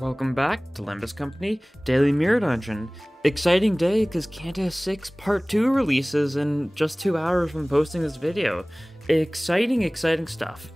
Welcome back to Limbus Company Daily Mirror Dungeon. Exciting day because Canto 6 Part 2 releases in just two hours from posting this video. Exciting, exciting stuff.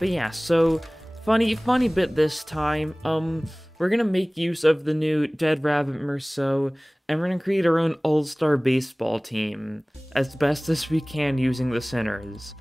But yeah, so funny, funny bit this time. Um, we're gonna make use of the new Dead Rabbit Meursault, and we're gonna create our own all-star baseball team as best as we can using the Sinners.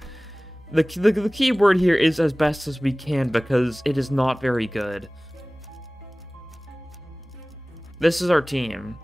The, the, the key word here is as best as we can because it is not very good. This is our team.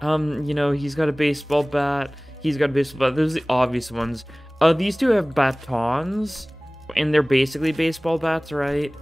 Um, you know, he's got a baseball bat. He's got a baseball bat. Those are the obvious ones. Uh, these two have batons, and they're basically baseball bats, right?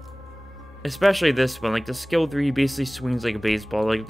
Especially this one. Like, the skill 3 basically swings like a baseball. Like,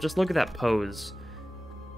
just look at that pose.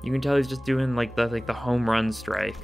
You can tell he's just doing, like, the, like, the home run strike.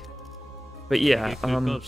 But yeah, um,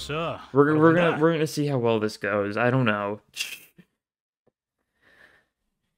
we're, we're gonna we're gonna see how well this goes. I don't know.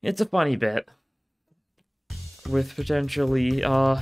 It's a funny bit with potentially uh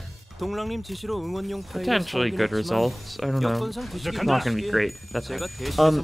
potentially good results. I don't know. It's not gonna be great. That's it. Um,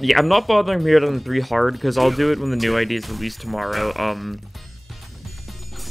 yeah, I'm not bothering here on three hard because I'll do it when the new ID is released tomorrow. Um,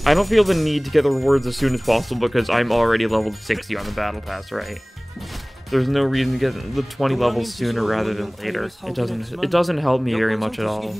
I don't feel the need to get the rewards as soon as possible because I'm already leveled 60 on the battle pass, right? There's no reason to get the 20 levels sooner rather than later. It doesn't it doesn't help me very much at all.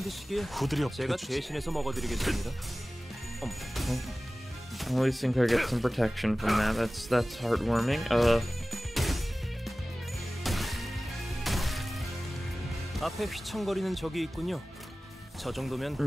At least think I get some protection from that. That's that's heartwarming. Uh.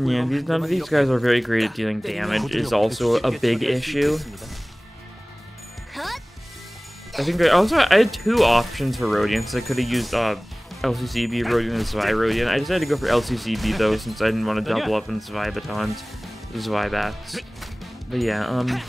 Yeah, these, none of these guys are very great at dealing damage. Is also a big issue. I think I also I had two options for Rodions. I could have used uh, LCCB Rodion and Zwei Rodion. I decided to go for LCCB though since I didn't want to double up in Zwei Batons, Zwei Bats. But yeah, um...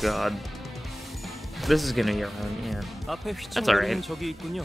God. This is gonna be around, yeah. That's alright.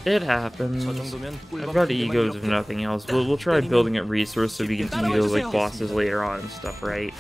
It happens. I've got egos if nothing else. We'll, we'll try building up resources so we can deal like bosses later on and stuff, right?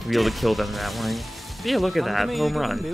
We'll be able to kill them that way. But yeah, look at that. Home run.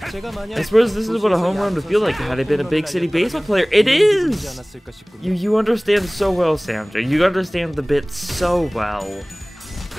I suppose this is what a home run would feel like had I been a big city baseball player. It is! You you understand so well, Samjo. You understand the bit so well.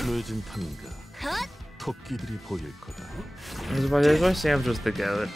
늦은 탐인가 토끼들이 보일 거다. That's why, that's why Sam's just the goat.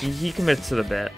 He, he commits to the bet.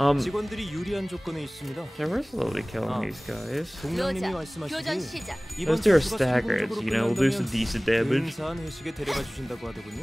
Um, 직원들이 유리한 조건에 있습니다. Yeah, we're slowly killing 아, these guys. 동료님이 말씀하시길 Those two are staggered, you know, we'll do some decent damage. 데려가 주신다고 하더군요.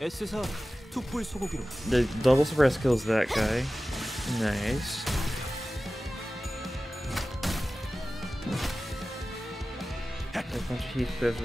S사 툭불 소고기로. The double suppress kills that guy. Nice.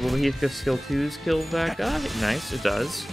Will Heathcliff skill 2s kill that guy? Nice, it does.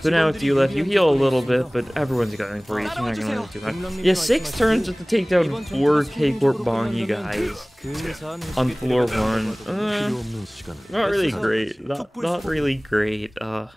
So now with you left, you heal a little bit, but everyone's going for you, so you're not gonna really do much. Yeah, six turns just to take down four K-Corp Bongy guys on floor one. Uh, not really great. Not, not really great. Uh,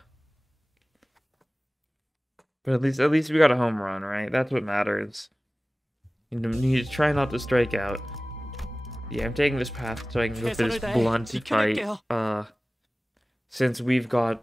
but at least at least we got a home run, right? That's what matters. You need to try not to strike out. Yeah, I'm taking this path so I can go for this blunt fight. Uh, since we've got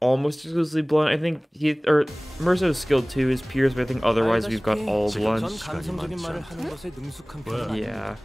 almost exclusively blunt, I think he or Meursault's skill too, is pierce, but I think otherwise we've got all blunt. Yeah.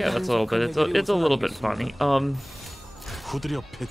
Yeah, that's a little bit. It's a, it's a little bit funny. Um,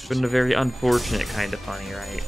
but in a very unfortunate kind of funny, right?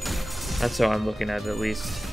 That's how I'm looking at it, at least.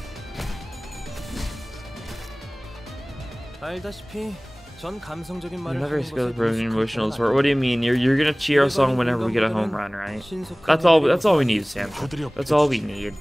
Never skills for emotional support. What do you mean? You're you're gonna cheer a song whenever we get a home run, right? That's all. That's all we need, Sam. That's all we need.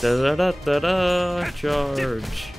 Da da da da da. Charge.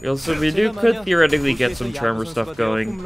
We also we do could theoretically get some tremor stuff going.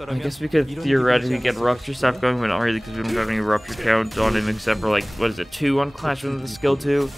I guess we could theoretically get rupture stuff going, but not really because we don't have any rupture count on him except for like what is it, two on clash with the skill two.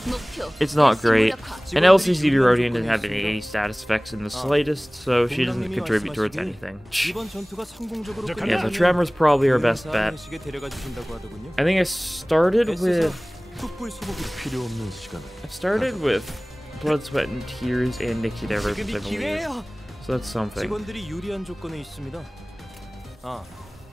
It's not great. And LCC Rodion didn't have any status effects in the slightest, so she doesn't contribute towards anything. Yeah, so tremor's probably our best bet. I think I started with I started with blood, sweat, and tears, and Nixie Divergence, I. So that's something.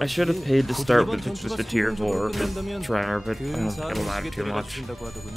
I should have paid to start with just the tier 4 Tremor, but I don't get allowed too much.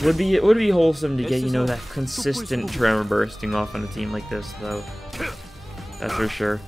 Would be it would be wholesome to get, you know, that consistent Tremor bursting off on a team like this, though. That's for sure.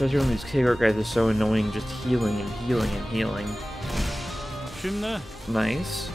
Especially when these Kigart guys are so annoying, just healing and healing and healing. Nice.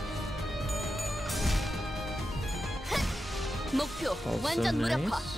Also nice.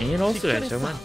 And also nice, I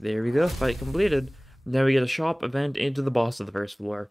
There we go, fight completed. Now we get a shop event into the boss of the first floor.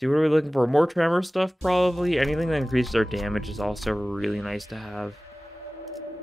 See, what are we looking for? More tremor stuff, probably. Anything that increases our damage is also really nice to have.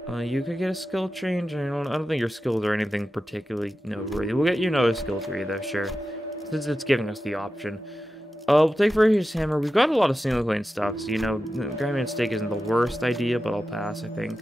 Uh, you could get a skill change. I don't, I don't think your skills are anything particularly noteworthy. We'll get you another skill tree, though, sure. Since it's giving us the option. Uh, we'll take Voracious Hammer. We've got a lot of single coin stuff, so, you know, Grindman Stake isn't the worst idea, but I'll pass, I think.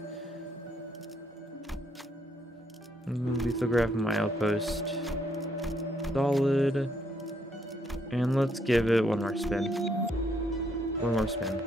Mm, lithograph my outpost. Solid. And let's give it one more spin. One more spin.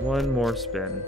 One more spin.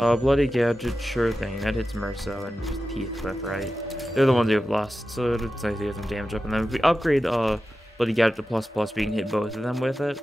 Uh, Bloody Gadget, sure thing. That hits Meursault and Heathcliff, right? They're the ones who have lost, so it's nice to get some damage up. And then if we upgrade uh, Bloody Gadget to plus plus, we can hit both of them with it,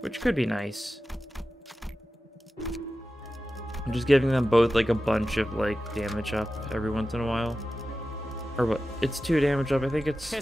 which could be nice. I'm just giving them both like a bunch of like damage up every once in a while. Or what? It's two damage up. I think it's...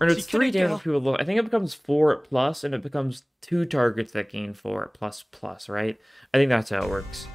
Or no, it's three damage people I think it becomes four plus, and it becomes two targets that gain four plus plus, right? I think that's how it works.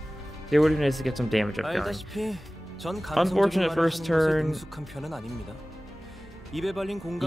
It would be nice to get some damage up going. Unfortunate first turn.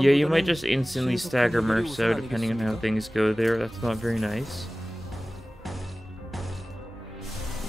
Yeah, you might just instantly stagger Meursault depending on how things go there. That's not very nice.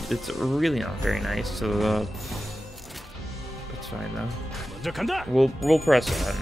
It's really not very nice, so uh, that's fine though. We'll we'll press on.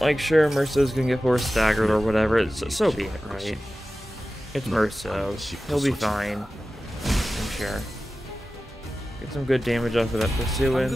Like sure, Meursault's gonna get force staggered or whatever. It's, so be it, right? It's Meursault. He'll be fine I'm sure. Get some good damage off of that pursuance.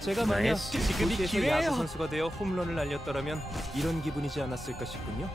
제가 만약 지금이 기회예요. 선수가 되어 홈런을 날렸더라면 이런 기분이지 않았을까 싶군요.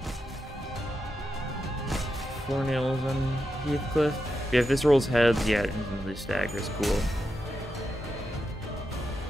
Four nails on Heathcliff. Yeah, if this rolls heads, yeah, instantly staggers. Cool.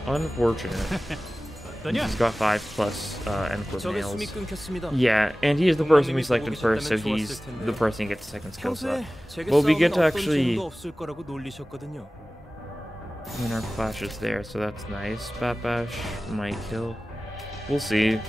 Unfortunate. he's got five plus uh, Endclip nails. Yeah, and he is the person we selected first, so he's the person who gets the second skill set. Well, we get to actually win our clashes there, so that's nice. Bat Bash might kill. We'll see.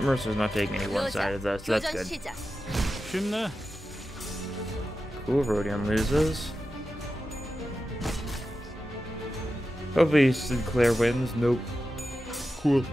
Meursault's not taking any one side of this, so that's good. Cool, Rodion loses. Hopefully Sinclair wins. Nope. Cool.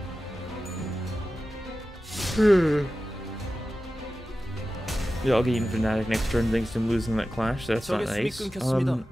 yeah, I'll get even Fanatic next turn thanks to him losing that clash. That's not nice. Um,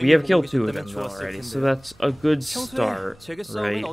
we have killed two of them already, so that's a good start, right?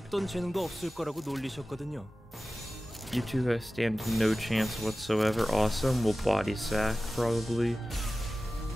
You two guys stand no chance whatsoever. Awesome. We'll body sack, probably.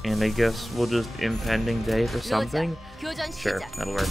And I guess we'll just impending day for something? Sure, that'll work.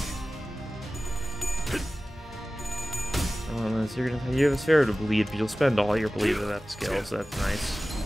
Um, well, so you're gonna you have a sphere to bleed, but you'll spend all your bleed with that skill, so that's nice.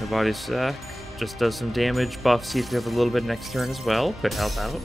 The body sack just does some damage, buff see if you have a little bit next turn as well, could help out.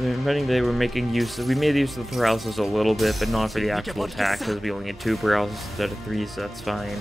Impending Day, we're making use of, we made use of the paralysis a little bit, but not for the actual attack, because we only get two paralysis instead of three, so that's fine.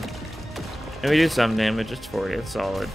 And we do some damage, it's 40, it's solid.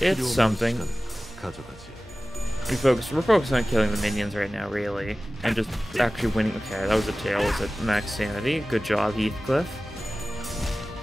It's something. We focus, we're focused on killing the minions right now, really, and just actually winning. Okay, that was a tail, was at max sanity. Good job, Heathcliff.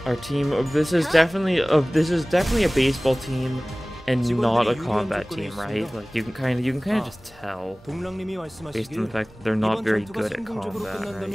Our team, this is definitely, of this is definitely a baseball team and not a combat team, right? Like you can kind of you can kind of just tell based on the fact that they're not very good at combat, right?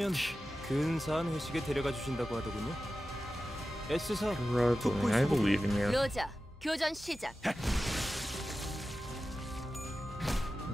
Struggling, I believe in you.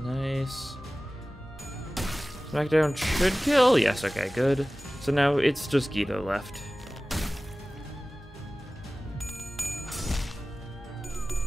Nice. Smackdown should kill. Yes, okay, good. So now it's just Guido left.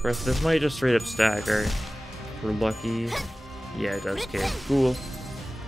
This might just straight up stagger. We're lucky. Yeah, it does. Okay, cool.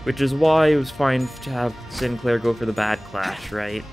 Which is why it was fine to have Sinclair go for the bad clash, right?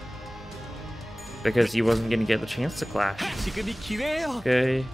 Because he wasn't going to get the chance to clash. Okay.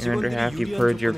You're under half, you purge your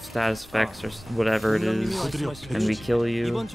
status effects or whatever it is, and we kill you. You got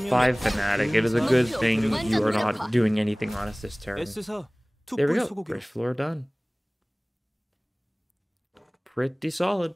5 Fanatic. It is a good thing you are not doing anything on us this turn. There we go. Bridge floor done. Pretty solid.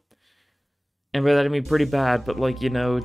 And by that I mean pretty bad, but like, you know,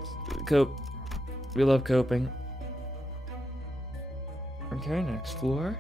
cope. We love coping. Okay, next floor.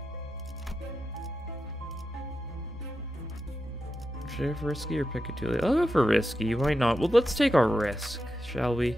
Should I have Risky or Picatulli? I'll go for Risky, why not? Well, let's take a risk, shall we?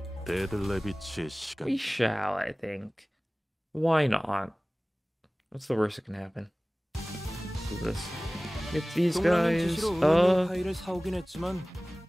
We shall, I think. Why not? What's the worst that can happen? Do this. Get these guys. Uh,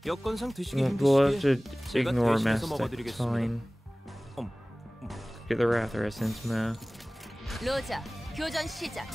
we'll have to ignore Mass Attack. Fine. Get the Wrath Essence, man. 로자, 교전 시작.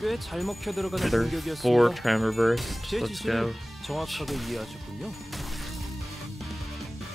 꽤잘 먹혀 들어가는 공격이었습니다. Four tremor burst. Let's go. 정확하게 이해하셨군요.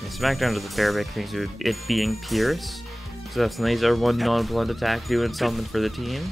Yeah, Smackdown does a fair bit thanks to it being Pierce. So that's nice. Our one non-blunt attack doing something for the team.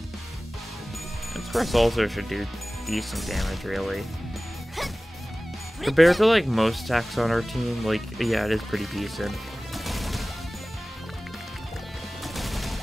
Express also should do decent damage, really. Compared to, like, most attacks on our team, like, yeah, it is pretty decent.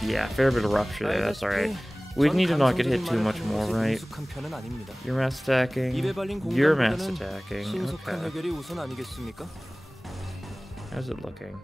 Yeah, fair bit of rupture there, that's alright. We need to not get hit too much more, right? You're mass attacking. You're mass attacking. Okay. How's it looking?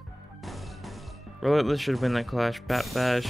Relentless should win that clash. Bat Bash.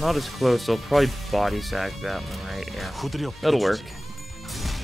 Not as close, so I'll probably body sack that one, right? Yeah. That'll work.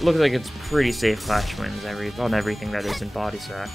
Looks like it's pretty safe clash wins every on everything that isn't body sack.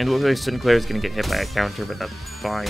And looks like Sinclair's gonna get hit by a counter, but that's fine.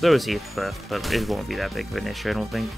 So is Heathcliff, but it won't be that big of an issue, I don't think.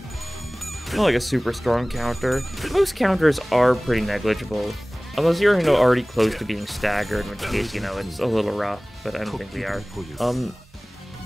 Not like a super strong counter. Most counters are pretty negligible. Unless you're, already close to being staggered, in which case, you know, it's a little rough, but I don't think we are. Um,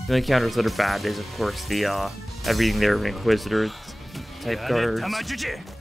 the only counters that are bad is, of course, the, uh, everything there of Inquisitor type guards,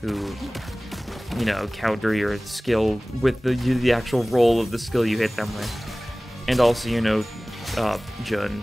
who, you know, counter your skill with the the actual roll of the skill you hit them with. And also, you know, uh, Jun,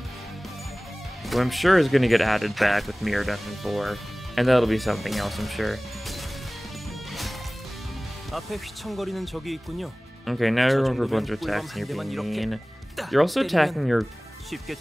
who I'm sure is going to get added back with Mirror Dungeon 4, and that'll be something else, I'm sure. Okay, now you're going for a bunch of attacks and you're being mean. You're also attacking your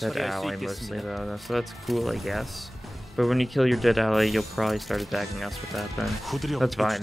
dead ally mostly though, so that's cool I guess. But when you kill your dead ally, you'll probably start attacking us with that then. That's fine.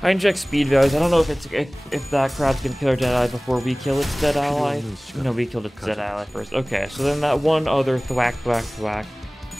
I inject speed values. I don't know if it's if, if that crowd's gonna kill our dead ally before we kill its dead ally. No, we killed its dead ally first. Okay, so then that one other thwack thwack thwack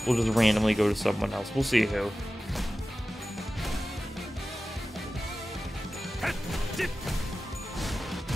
will just randomly go to someone else. We'll see who.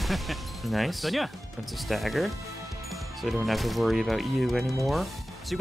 Nice. That's a stagger. So I don't have to worry about you anymore.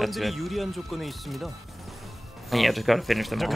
That's it. And yeah, just gotta finish them all.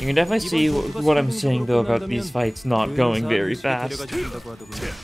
You can definitely see what I'm saying though about these fights not going very fast.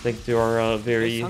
Like to our uh, very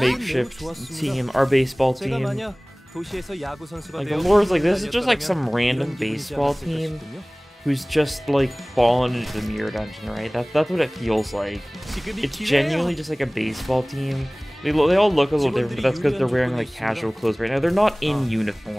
makeshift team, our baseball team. Like the Lord's like this is just like some random baseball team who's just like fallen into the mirror dungeon, right? That, that's what it feels like. It's genuinely just like a baseball team. They, they all look a little different, but that's because they're wearing like casual clothes right now. They're not in uniform.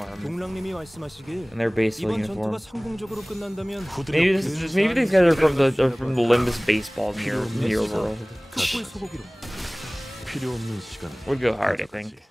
And they're baseball uniform. Maybe, this, is, maybe these guys are from the are from the Limbus baseball mirror, mirror world. Would go hard, I think.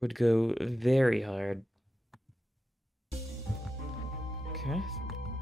Would go very hard. Okay.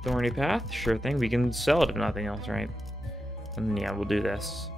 Thorny Path, sure thing. We can sell it if nothing else, right? And yeah, we'll do this.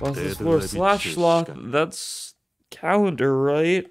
Boss this floor slash sloth. That's calendar, right?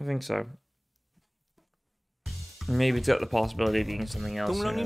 I think so. Maybe it's got the possibility of being something else. I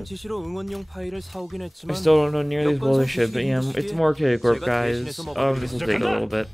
still don't know nearly as well as I should, but yeah, it's more K-Corp, guys. Um, this will take a little bit.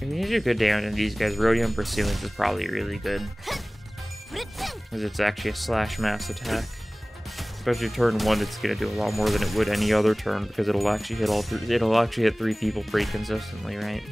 I mean, you are good down and these guys. Rodion Pursuance is probably really good. Because it's actually a slash mass attack. Especially turn one, it's gonna do a lot more than it would any other turn because it'll actually hit all three it'll actually hit three people pretty consistently, right?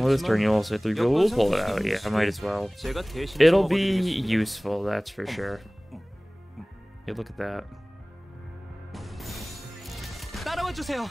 Well, this turn you'll also hit three people. We'll pull it out, yeah, I might as well. It'll be useful, that's for sure. Hey, look at that.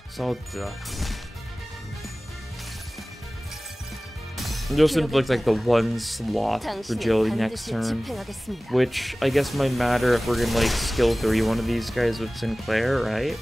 Solid. Just inflicts like the one slot fragility next turn, which I guess might matter if we're gonna like skill 3 one of these guys with Sinclair, right?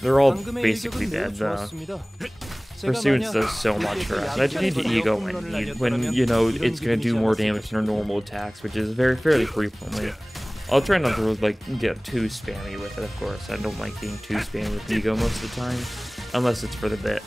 They're all basically dead though. Pursuance does so much for us. I just need to ego when, you, when you know it's gonna do more damage than our normal attacks, which is very fairly frequently. I'll try not to like get too spammy with it, of course. I don't like being too spammy with ego most of the time, unless it's for the bit,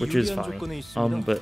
which is fine. Um, but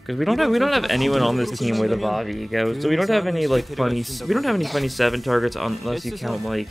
because we don't have we don't have anyone on this team with a Vav ego, so we don't have any like funny we don't have any funny seven targets unless you count like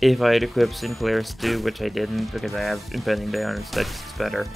if I had equipped Sinclair Stew, which I didn't because I have Impending Day instead. It's better.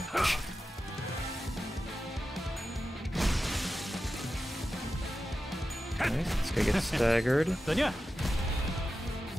Nice, this guy gets staggered.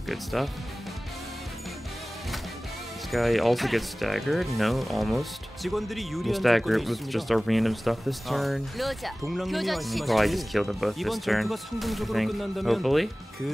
Good stuff guy also gets staggered. No, almost. We'll stagger it with just our random stuff this turn. We'll probably just kill them both this turn. I think. Hopefully. We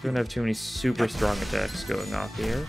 don't have too many super strong attacks going off here.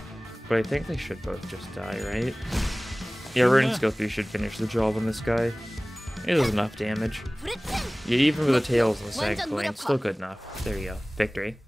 But I think they should both just die, right? Yeah, Rodent Skill 3 should finish the job on this guy. It does enough damage. Yeah, even with the tails and the sag flame, still good enough. There you go. Victory.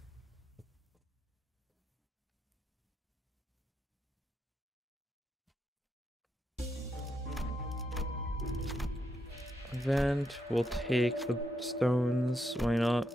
event. We'll take the stones. Why not?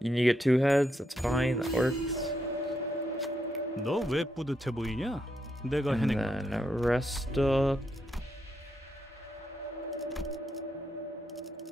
You need to get two heads. That's fine. That works. And then rest up.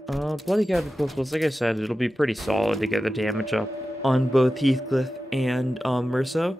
Uh, Bloody Catapults, like I said, it'll be pretty solid to get the damage up on both Heathcliff and um, Meursault.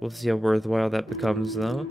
We'll see how worthwhile that becomes, though.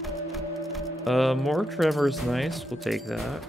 Uh, more Tremor's nice. We'll take that.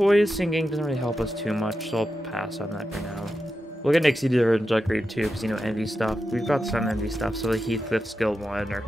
Poise singing doesn't really help us too much, so I'll pass on that for now. We'll get Nixie to Duck Grade too, because, you know, Envy stuff. We've got some Envy stuff, so like Heathcliff skill 1 or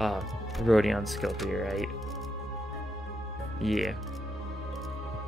uh, Rodion skill 3, right? Yeah.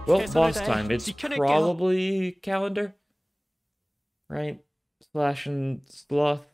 Well, boss time. It's probably Calendar. Right? Slash and Sloth.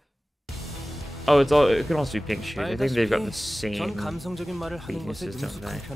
Oh, it's all. It can also be pink shoes. I think they've got the same weaknesses, don't they? For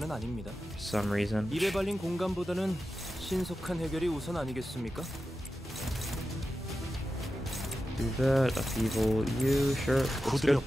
some reason. 입에 발린 공간보다는 신속한 해결이 우선 아니겠습니까? Do that. Upheaval. You sure? That's good.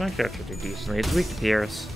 Actually, actually do decently. It's weak to Pierce.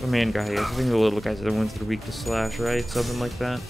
The main guy is. I think the little guys are the ones that are weak to Slash, right? Something like that.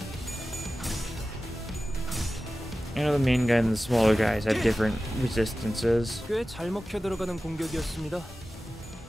I know the main guy and the smaller guys have different resistances. 꽤잘 먹혀 들어가는 공격이었습니다.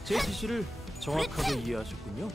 제 지시를 정확하게 이해하셨군요.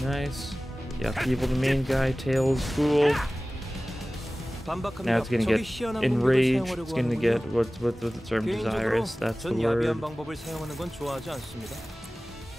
Nice. Yeah, people, the main guy, Tails, Fool. Now it's gonna get enraged. It's gonna get what's what what the term desirous. That's the word.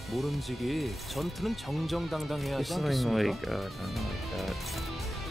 모름지기 전투는 정정당당해야 하지 않겠습니까? Something like uh, something like that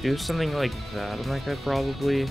do something like that on that guy, probably.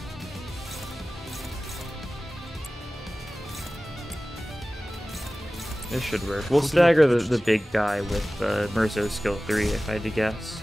This should work. We'll stagger the, the big guy with uh, skill 3, if I had to guess.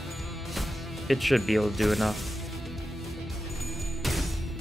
It should be able to do enough.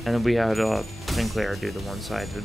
And then we had uh, Sinclair do the one-sided,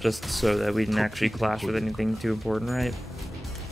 just so that we didn't actually clash with anything too important, right?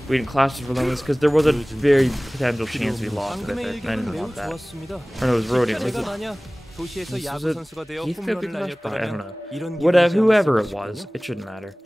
We didn't clash with Relentless because there was a very potential chance we lost with it, and I didn't want that. Or no, it was Rodion. Was it? Was it Heathcliff I don't know. Whatever, whoever it was, it shouldn't matter.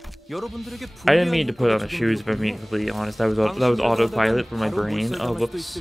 I didn't mean to put on the shoes, if I'm being completely honest. That was that was autopilot for my brain. Oh, whoops.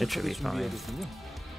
It should be fine.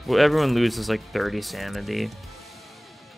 Well, everyone loses like 30 sanity,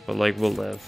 but like we'll live.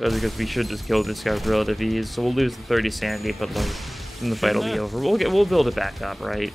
Because we should just kill this guy with relative ease. So we'll lose the 30 sanity, but like, then the fight will be over. We'll get, we'll build it back up, right?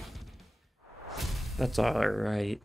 That's alright.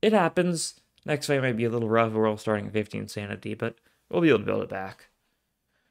It happens. Next fight might be a little rough. We're all starting at 15 sanity, but we'll be able to build it back.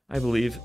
I believe.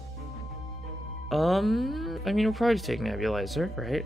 Um, I mean, we'll probably just take Nebulizer, right?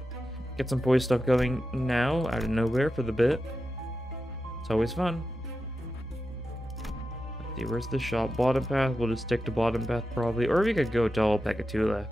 Get some boy stuff going now, out of nowhere for the bit. It's always fun see, where's the shop? Bottom path? We'll just stick to bottom path probably. Or we could go to all Peccatula.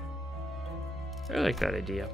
I like that idea.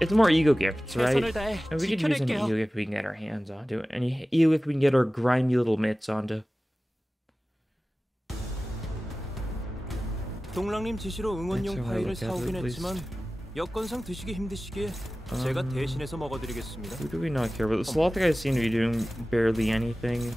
It's more ego gifts, right? And we could use an ego gift we can get our hands onto. Any ego gift we can get our grimy little mitts onto. 동랑님 응원용 파일을 사오긴 했지만 여건상 드시기 힘드시기에 um, 제가 대신해서 먹어드리겠습니다. Who do we not care about? The slot guys seem to be doing barely anything.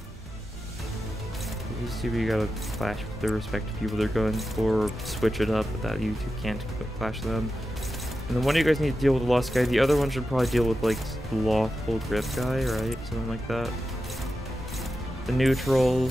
You see, we gotta clash with the respective people they're going for, switch it up, but that you two can't clash them. And then one of you guys need to deal with the lost guy. The other one should probably deal with like the slothful grip guy, right? Something like that. The neutral.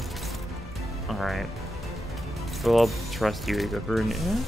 Alright. Well, I'll trust you, Ego Burn. Eh?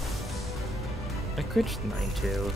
I could just 9-2.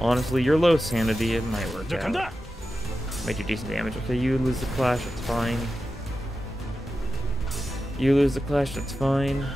Honestly, you're low sanity, it might work out. Might do decent damage. Okay, you lose the clash, that's fine. You lose the clash, that's fine.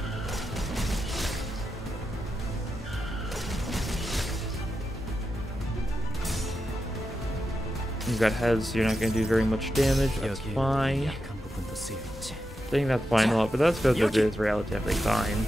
You've got heads, so you're not going to do very much damage. That's fine. I think that's fine a lot, but that's because it is relatively fine.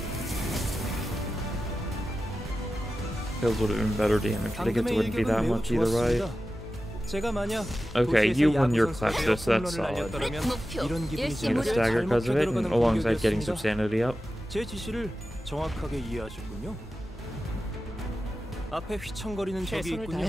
Kills would have been better damage, but I guess it wouldn't be that much either way. Okay, you won your clash so that's solid. 이런 You get a stagger because of it, and alongside getting some sanity up. 제 지시를 정확하게 이해하셨군요. 앞에 휘청거리는 적이 있군요.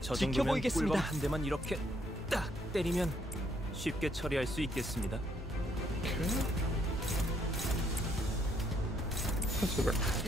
저 정도면 꿀밤 한 대만 이렇게 딱 때리면 쉽게 처리할 수 있겠습니다.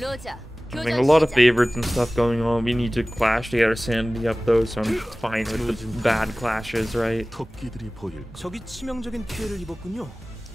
로자, I think a lot of favorites and stuff going on. We need to clash to get our sanity up though, so I'm fine with the bad clashes, right?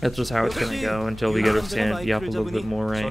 That's just how it's gonna go until we get our sanity up a little bit more, right?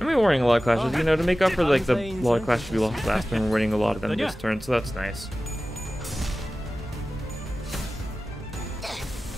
I'm winning wearing a lot of clashes, you know, to make up for like the lot of clashes we lost last time. We're winning a lot of them this turn, so that's nice.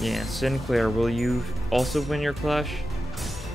Yeah, Sinclair, will you also win your clash?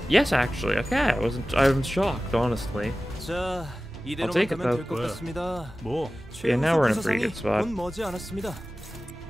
Yes, actually. Okay, I wasn't. I'm shocked, honestly. 자, 이대로만 take it, 가면 though. 될것 같습니다. 뭐 Yeah, now we're in a 최우수 pretty good 부사상이 spot. 곧 머지 않았습니다.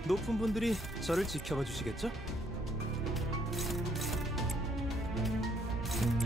높은 분들이 저를 지켜봐 주시겠죠?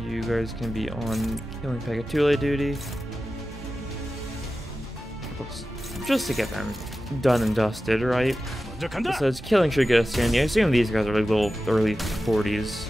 You guys can be on killing Pegatule duty. Oops. Just to get them done and dusted, right? 먼저 간다. Besides, killing should get us sanity. I assume these guys are like little early 40s.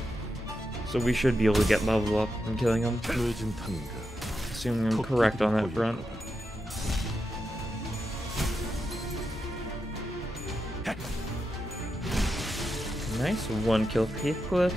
So we should be able to get level up from killing him. Assuming I'm correct on that front. Nice, one kill for Heathcliff,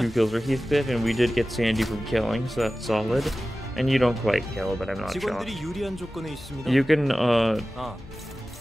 two kills for Heathcliff, and we did get Sandy from killing, so that's solid. And you don't quite kill, but I'm not sure. You can uh,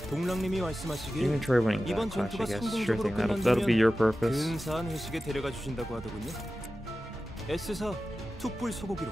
동랑님이 말씀하시길 try winning 이번 that clash, I 전투가 guess. Sure 성공적으로 thing, that'll, that'll be your 끝난다면 purpose. 근사한 회식에 데려가 주신다고 하더군요. S사 툭불 소고기로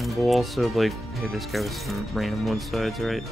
And we'll also, like, hey, this guy with some random one sides, right?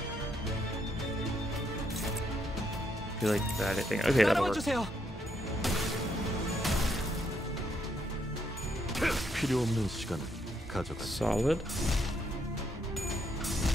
I feel like that, I think. Okay, that'll 따라와 work. 주세요. 필요 없는 시간을 가져가. Solid.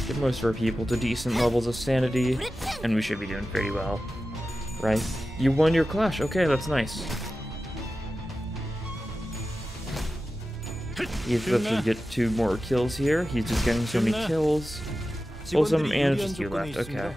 get most of our people to decent levels of sanity, and we should be doing pretty well. Right? You won your clash. Okay, that's nice. He's left to get two more kills here. He's just getting so many kills. Oh, and just you left. Okay.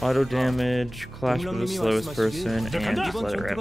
Auto damage, clash with the slowest person, and let it rip.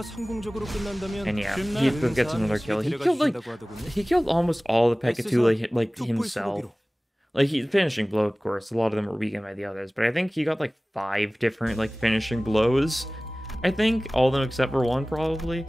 And yeah, he gets another kill. He killed like he killed almost all the Peccatula like himself. 소고기로. Like he finishing blow, of course. A lot of them were weakened by the others, but I think he got like five different like finishing blows. I think all of them except for one, probably.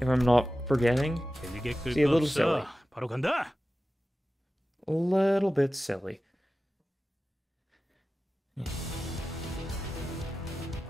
If I'm not forgetting, 이게 See, a little silly. 바로 간다. a little bit silly.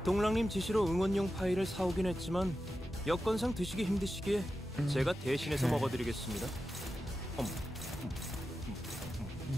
동랑님 지시로 응원용 파이를 사오긴 했지만 여건상 드시기 힘드시기에 제가 대신해서 먹어드리겠습니다.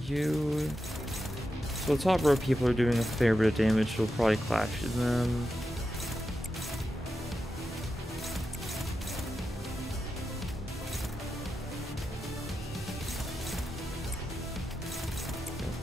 you. So the top row people are doing a fair bit of damage, we'll probably clash them.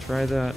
Try that.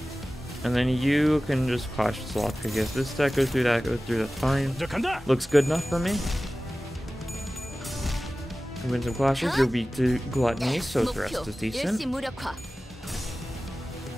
And then you can just clash the slot, I guess. This deck goes through that, goes through that, fine. Looks good enough for me. You win some clashes, you'll weak to gluttony, so the rest is decent.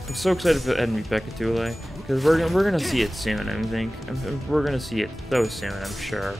I'm so excited for Envy Pekatule, because we're, we're going to see it soon, I think. We're going to see it so soon, I'm sure.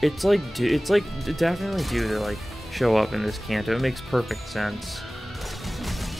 It's like, it's like, definitely due to, like, show up in this Canto. It makes perfect sense.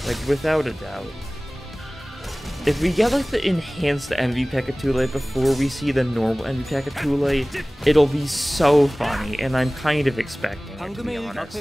Like, without a doubt. If we get, like, the enhanced Envy Pekatule before we see the normal Envy Pekatule, it'll be so funny, and I'm kind of expecting it, to be honest.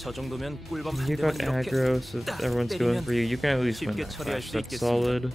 저 정도면 꿀밤 한 You got 대만 이렇게 aggro, so 딱 everyone's going 때리면 for you. You can at least win 쉽게 that 처리할 clash. 수 That's 있겠습니다. solid.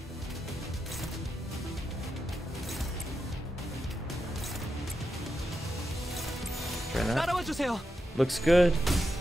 Try that. 따라와 주세요. Looks good.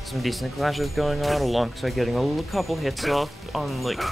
Some decent clashes going on alongside getting a little couple hits off on like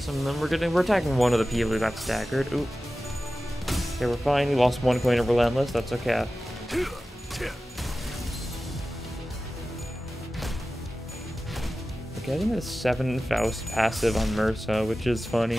some of them. We're getting we're attacking one of the people who got staggered. Oop. Okay, we're fine. We lost one coin of relentless. That's okay. getting a 7 Faust passive on Meursault, which is funny.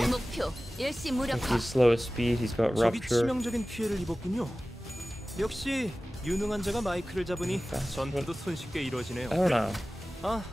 Since he's slow speed, he's got Rupture. I don't know. 아,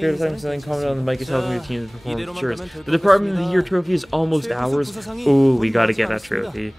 Criticism something comment on the mic is helping your team's performance. Sure. The Department of the Year trophy is almost ours. Ooh, we gotta get that trophy.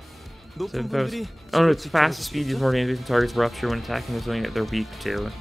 So post, oh no, it's fast speed is more damage and targets rupture when attacking with something that they're weak to.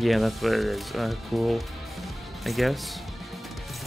Yeah, that's what it is. Uh, cool. I guess.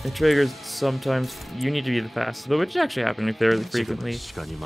It triggers sometimes. You need to be the fastest, though, which actually happens fairly frequently.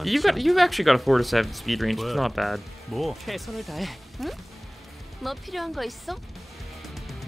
You've got, you've actually got a four to seven speed range. It's not bad.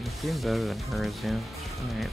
It's better than hers, yeah. All right.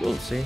We'll see.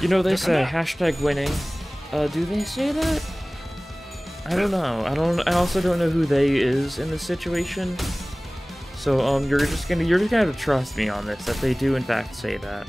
You know they say hashtag winning. Uh, do they say that? I don't know. I don't. I also don't know who they is in this situation. So um, you're just gonna you're just gonna have to trust me on this that they do in fact say that.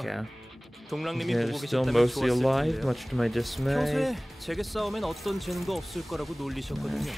Okay. they're still 계셨다면 mostly 좋았을 alive, 텐데요. much to my dismay. 평소에 제게 싸우면 어떤 재능도 없을 거라고 놀리셨거든요.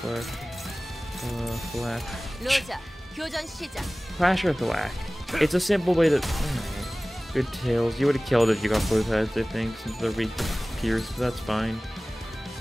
Flash. Uh, flash. 로자 교전 시작. Clash or Thwack. It's a simple way to. Alright. Good tails. You would have killed if you got both heads, I think, since they're weak to Pierce, but that's fine.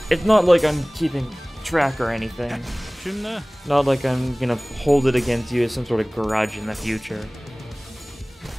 It's not like I'm keeping track or anything. 쉽네. Not like I'm gonna hold it against you as some sort of grudge in the future.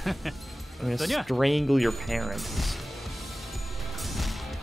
I'm gonna Sonia. strangle your parents.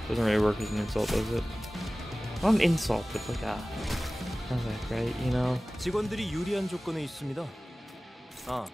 Doesn't really work as an insult, does it? Not an insult, but like a. How's that, right? You know? 직원들이 유리한 조건에 있습니다. 아,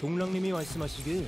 동랑님이 말씀하시길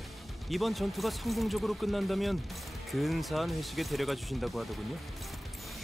이번 전투가 성공적으로 끝난다면 근사한 회식에 데려가 주신다고 하더군요.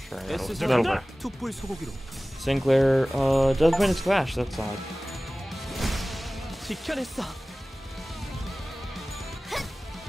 Sure, that'll, S에서 that'll work. 툭불 소고기로 Sinclair uh, does win his clash, that's odd.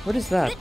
What is that?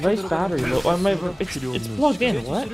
Nice battery low. Oh, my, it's, it's plugged in, what?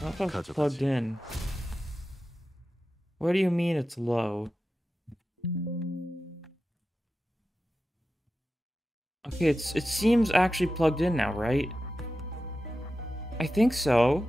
Huh? Plugged in. What do you mean it's low? Okay, it's it seems actually plugged in now, right? I think so.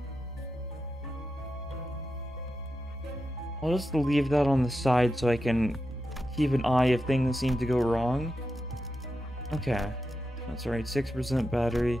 I'll just leave that on the side so I can keep an eye if things seem to go wrong. Okay. That's alright, 6% battery.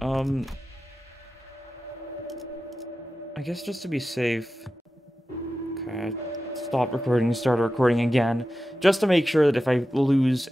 Um I guess just to be safe. Okay. Stop recording, start recording again. Just to make sure that if I lose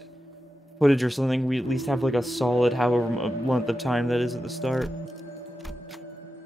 footage or something, we at least have like a solid however length of time that is at the start.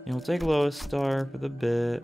We'll take lowest star for the bit.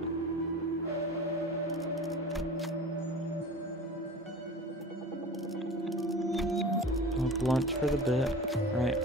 Oh, blunt for the bit. Right.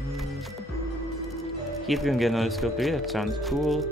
Mm. Keith gonna get another skill 3, that sounds cool.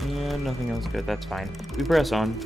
And nothing else good. That's fine. We press on.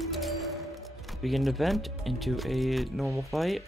We can event into a normal fight.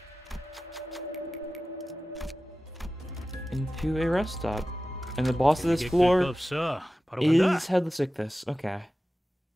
into a rest stop. And the boss of this floor is Headless Ichthys. Okay.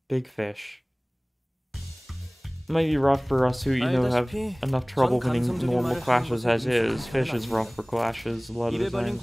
Big fish. Might be rough for us who, you know, have enough trouble winning normal clashes as is. Fish is rough for clashes a lot of the time.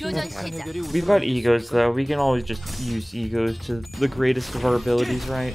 Okay. We've got egos, though. We can always just use egos to the greatest of our abilities, right?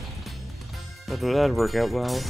That would work out well.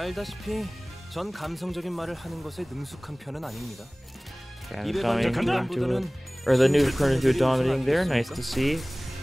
알다시피 전 감성적인 말을 하는 것에 능숙한 편은 아닙니다. Okay, 입에 dominating 발린 into it. 공간보다는 Or the new turn into a dominating there. Nice to see.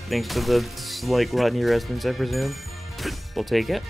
Thanks to the slight gluttony resonance, I presume. We'll take it.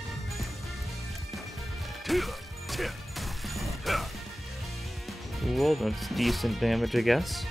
Cool, that's decent damage, I guess.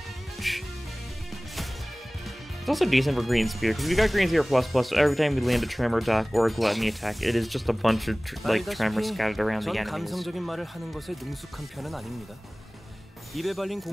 It's also decent for Green Spear, because we got Green Spear plus plus, so every time we land a Tremor attack or a Gluttony attack, it is just a bunch of like Tremors scattered around the enemies.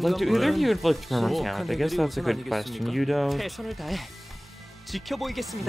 Like, do either of you inflict Tremor count? I guess that's a good question. You don't.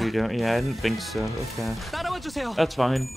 You don't? Yeah, I didn't think so. Okay. That's fine.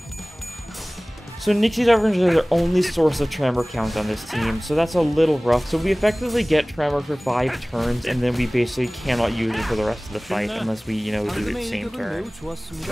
So Nixie's Divergence are their only source of Tremor count on this team, so that's a little rough. So we effectively get Tremor for five turns, and then we basically cannot use it for the rest of the fight unless we, you know, do it same turn,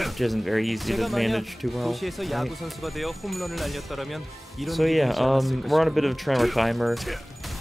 which isn't very easy to manage too well. Right? So yeah, um, we're on a bit of a Tremor timer.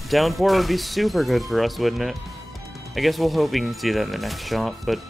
Downpour would be super good for us, wouldn't it? I guess we'll hope we can see that in the next shot, but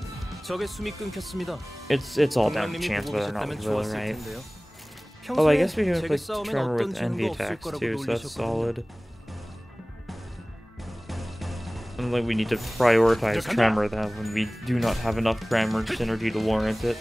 it's it's all down to chance whether or not we will, right? Oh, I guess we can replace Tremor with Envy attacks too, so that's solid. And like we need to prioritize Tremor then when we do not have enough Tremor synergy to warrant it.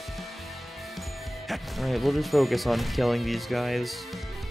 Alright, we'll just focus on killing these guys.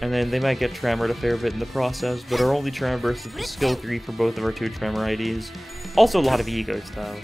And then they might get Tremored a fair bit in the process, but our only Tremor burst is skill 3 for both of our two Tremor IDs. Also a lot of egos though.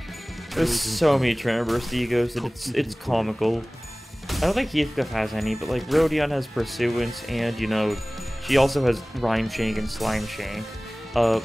There's so many Tremor burst egos that it's it's comical. I don't think Heathcliff has any, but like Rodion has Pursuance, and you know, she also has Rime Shank and Slime Shank. Uh,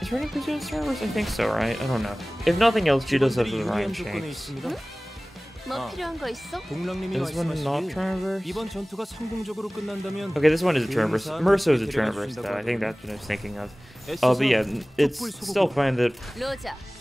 is there any Pursuance servers? I think so, right? I don't know. If nothing else, she does have the Rime Shanks. Is one is not Traverse. Okay, this one is a Traverse. Meursault is a Traverse, though. I think that's what I was thinking of. Oh, uh, but yeah, it's still fine that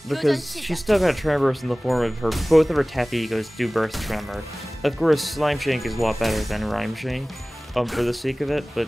because she's still got a Tremorous in the form of her both of her tappy egos do burst Tremor. Of course, Slime Shank is a lot better than Rime Shank, um, for the sake of it, but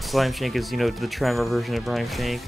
Slime Shank is, you know, the Tremor version of Rime Shank.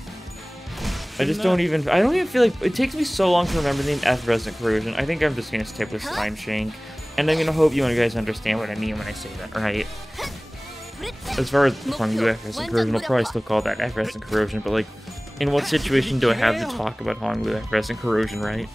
I just don't even, I don't even feel like, it takes me so long to remember the name F and Corrosion, I think I'm just gonna stick with Slime Shank, and I'm gonna hope you guys understand what I mean when I say that, right? As far as the Fungu Ethros Corrosion, I'll probably still call that F and Corrosion, but like, in what situation do I have to talk about Honglu Effervescent Corrosion, right?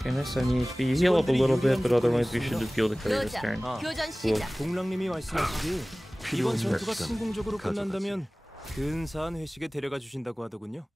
Okay, nice 70 HP. You heal up a little bit, but otherwise we should just be able to clear this 로자, turn. 아, 교전 시작. 동랑님이 말씀하시길 필요한 이번 전투가 시간 성공적으로 가져가지. 끝난다면 근사한 회식에 데려가 주신다고 하더군요.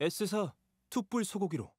S사 투뿔 소고기로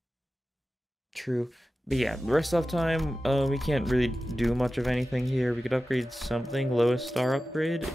True. But yeah, rest of time, uh, we can't really do much of anything here. We could upgrade something. Lowest star upgrade?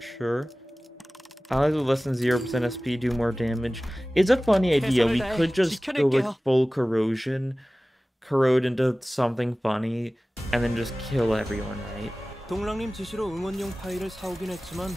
Sure. Allies with less than 0% SP do more damage. It's a funny idea. We could just go like full corrosion, corrode into something funny, and then just kill everyone, right? 동랑님 지시로 응원용 파이를 사오긴 했지만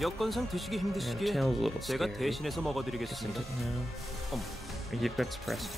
여건상 드시기 Yeah, 힘드시기에 Tail's a little 제가 scary. 대신해서 Isn't 먹어드리겠습니다. it now? Um. You've got suppressed.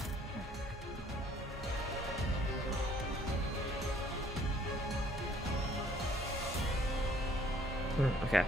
Hmm, Okay.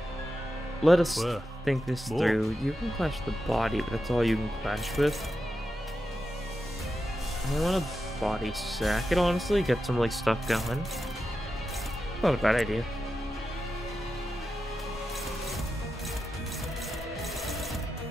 let us think this Whoa. through. You can clash the body, but that's all you can clash with. I want to body sack it, honestly, get some, like, stuff going. Not a bad idea.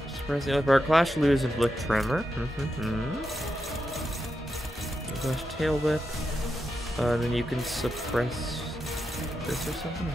Surprising other part. Clash, lose, inflict tremor. Mm -hmm. Clash tail whip. Uh, then you can suppress this or something.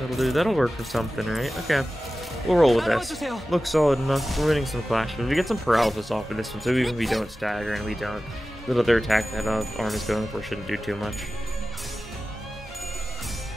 That'll do. That'll work for something, right? Okay. We'll roll with this. Looks solid enough. We're winning some clash, we get some paralysis off of this one, so even if we don't stagger and we don't, the other attack that uh, arm is going for shouldn't do too much.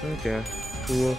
Okay. Cool.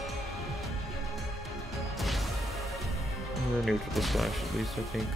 We're neutral to slash at least, I think.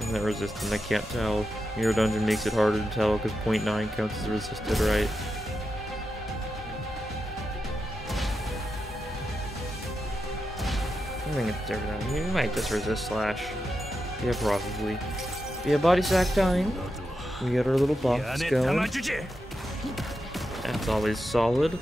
And that resistant, I can't tell. Mirror Dungeon makes it harder to tell because 0.9 counts as resisted, right? think it's different. You might just resist slash. Yeah, probably. Yeah, body sack time. We got our little buffs going. That's always solid.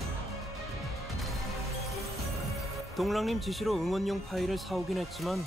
동랑님 지시로 응원용 파이를 사오긴 했지만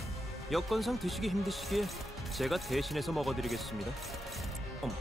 여건상 드시기 힘드시기에 제가 대신해서 먹어드리겠습니다. 어머,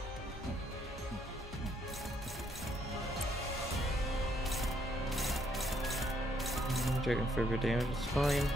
Mm, Taking further damage is fine.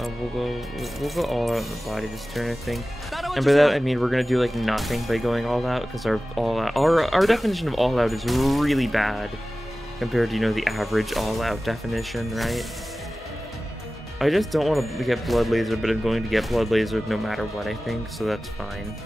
Uh, we'll go we'll, go all out in the body this turn, I think. And by that I mean we're gonna do like nothing by going all out because our all out our our definition of all out is really bad compared to you know the average all out definition, right? I just don't want to get blood laser, but I'm going to get blood laser no matter what I think, so that's fine.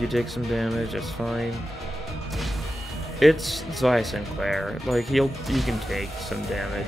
You take some damage, that's fine. It's Zwei Sinclair. Like he'll you can take some damage.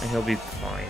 And he'll be fine.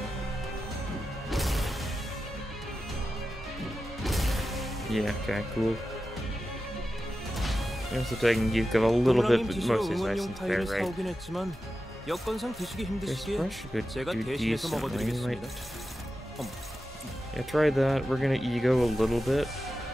Yeah, okay, cool. Also, taking give a little bit, but mostly nice and fair, right? Yeah, try that. We're gonna ego a little bit.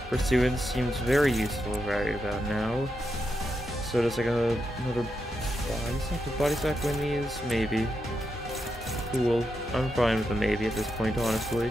Pursuance seems very useful right about now. So does like a, another body sack? Does body sack win these? Maybe cool. I'm fine with the maybe at this point, honestly.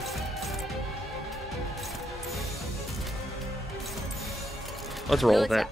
Let's roll with it.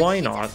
Why not?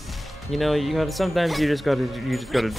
You know, you gotta. Sometimes you just gotta. You just gotta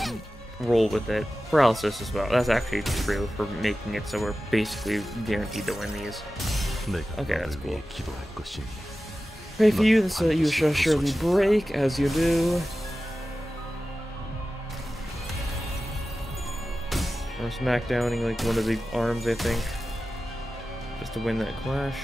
roll with it. Paralysis as well. That's actually true for making it so we're basically guaranteed to win these. Okay, that's cool. Pray for you, this uh, you shall surely break as you do. Or smackdowning like one of the arms, I think. Just to win that clash.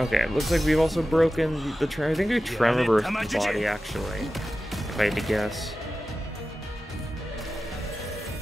Okay, it looks like we've also broken the I think we traversed the body, actually. If I had to guess.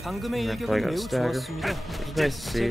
And that got stagger, which is nice to see.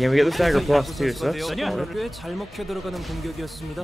Yeah, we get the stagger plus too, so that's.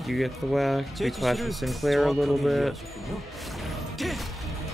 You get the whack, we clash with Sinclair a little bit.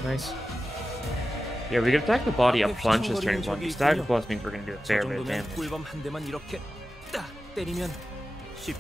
Nice. Yeah, we can attack the body a bunch this turn one. Stack of plus means we're gonna do a fair bit of damage.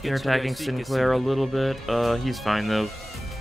You're attacking Sinclair a little bit. Uh, he's fine though.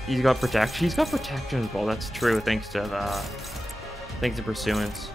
He's got protection. He's got protection as well. That's true. Thanks to the, thanks to pursuance.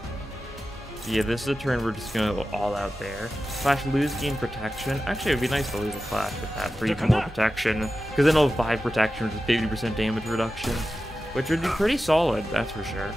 Yeah, this is a turn we're just gonna go all out there. Flash lose gain protection. Actually, it'd be nice to lose a flash with that for even more protection, because then it'll have five protection, with 50% damage reduction, which would be pretty solid. That's for sure.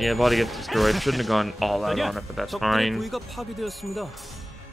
Yeah, body gets destroyed. Shouldn't have gone all out on it, but that's fine.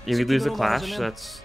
If we lose the clash. That's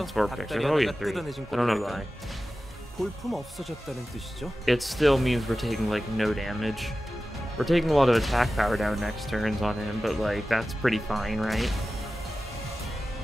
that's four pictures. Oh yeah, three. I don't know why. It still means we're taking like no damage. We're taking a lot of attack power down next turns on him, but like that's pretty fine, right?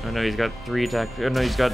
Oh no, he's got three attack. Oh no, he's got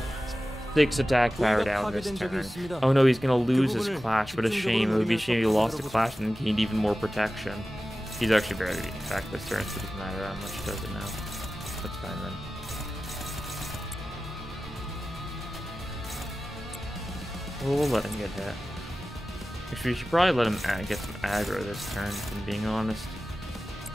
six attack power down this turn. Oh no, he's gonna lose his clash. What a shame. It would be shame he lost the clash and gained even more protection. He's actually barely getting attack this turn, so it doesn't matter that much, does it now? That's fine then. We'll let him get hit. Actually, we should probably let him get some aggro this turn, if I'm being honest.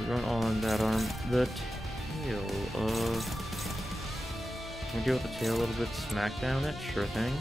we're going all on that arm. The tail, uh... Can we deal with the tail a little bit? Smack down it? Sure thing.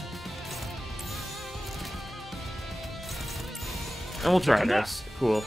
And we'll try this. Cool.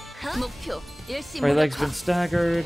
My leg's been staggered.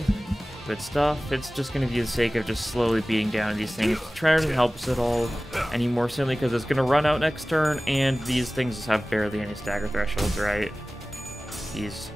Good stuff. It's just going to be the sake of just slowly beating down these things. Try to help at all anymore, simply because it's going to run out next turn, and these things have barely any stagger thresholds, right? These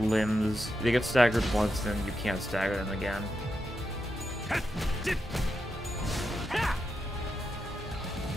limbs. They get staggered once, then you can't stagger them again.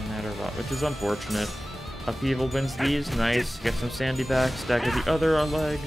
Matter what, which is unfortunate. Upheaval wins these, nice. Get some sandy back, stagger the other leg.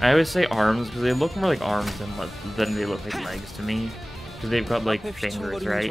I always say arms, because they look more like arms than, than they look like legs to me. Because they've got, like, fingers, right?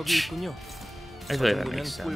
I feel like that makes sense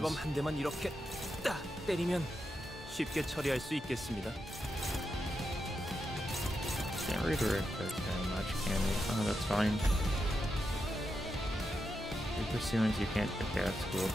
can't redirect that very much, can we? Oh, that's fine. Your pursuance, you can't... Okay, that's cool.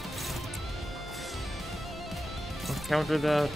We'll counter that,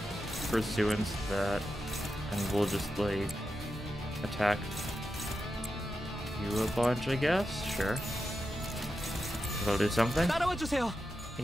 pursuance that, and we'll just, like, attack you a bunch, I guess? Sure. That'll do something. I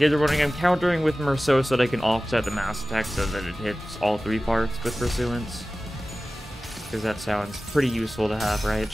they're running, I'm countering with Meursault so that I can offset the mass attack so that it hits all three parts with Pursuance because that sounds pretty useful to have, right?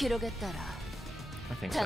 I think so.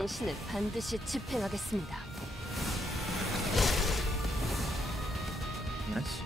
Nice.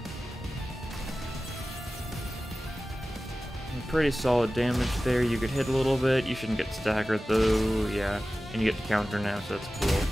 Pretty solid damage there. You could hit a little bit. You shouldn't get staggered though. Yeah. And you get to counter now, so that's cool.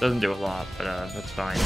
Doesn't do a lot, but uh, that's fine.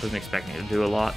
Doesn't expect it to do a lot.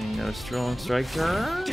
You know, strong strike turn.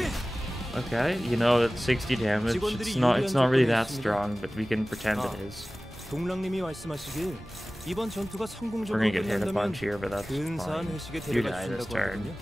Okay, you know that's 60 damage. It's not it's not really that strong, but we can pretend it is. 동랑님이 말씀하시길 이번 전투가 We're 성공적으로 gonna get hit a 끝난다면 bunch here, but that's 근사한 fine. 회식에 You 데려가 die this 주신다고 turn. 하거든요.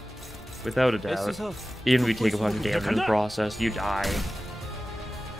Without a doubt. S사 Even if we take a bunch of damage in the process, you die.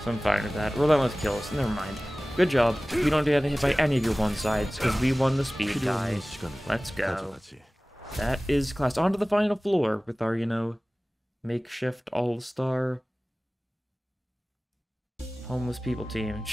So I'm fine with that. Relentless kills. Never mind. Good job. We don't get hit by any of your one sides because we won the speed 필요 guy. 없는 시간을 Let's go. that is class. On to the final floor with our, you know, makeshift all-star homeless people team.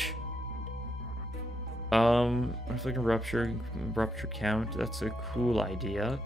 Um, if like a rupture, rupture count, that's a cool idea.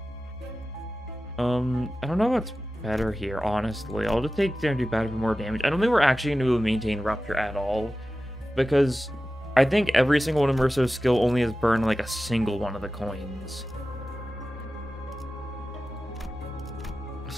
Um, I don't know what's better here, honestly. I'll just take damage do better for more damage. I don't think we're actually going to maintain rupture at all, because I think every single one of Mercer's skill only has burned like a single one of the coins.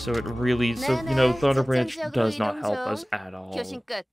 So it really, so you know, 네네, Thunder Branch 작전 does 지역으로 not 이동 help 중. us at all. 교신 끝.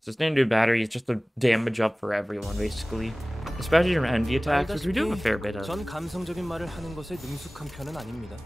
So standard battery is just a damage up for everyone, basically. Especially from envy attacks, which we do have a fair bit of. 전 감성적인 말을 하는 것에 능숙한 편은 아닙니다.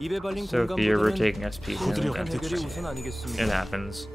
입에 발린 Sophia, we're 공감보다는 taking SP. 호들갑 신속한 해결이 대추지. 우선 It 아니겠습니까? happens.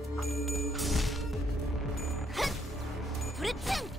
브레칭!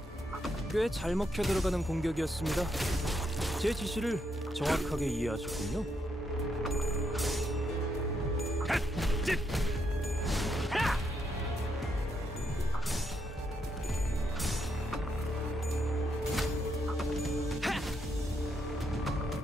꽤 잘 먹혀 들어가는 공격이었습니다. 제 지시를 정확하게 이해하셨군요.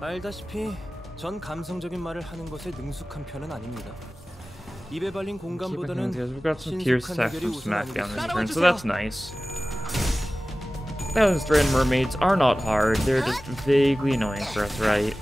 알다시피 전 감성적인 말을 하는 것에 능숙한 편은 아닙니다. 입에 발린 공감보다는 We've got some Tears 신속한 attack 해결이 from 우선 SmackDown this 아니겠습니까? turn, so that's nice. Thousand Strand Mermaids are not hard, they're just vaguely annoying for us, right?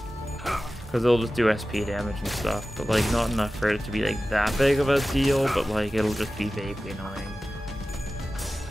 Because it'll just do SP damage and stuff, but like not enough for it to be like that big of a deal, but like it'll just be vaguely annoying.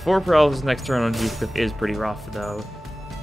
Four paralysis next turn on Heathcliff is pretty rough though.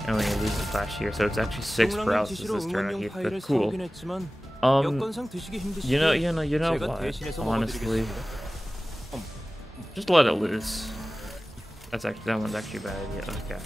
And we lose a flash here, so it's actually six paralysis this turn on Heathcliff. Cool. Um, you know, you know, you know what? Honestly, just let it loose. That's actually that one's actually a bad idea. Okay.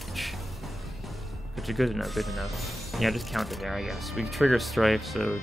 Which is good enough, good enough. Yeah, just counter there, I guess. We trigger Strife, so...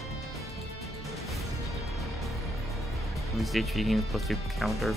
At least HP gains plus 2 counter.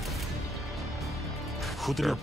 Sure.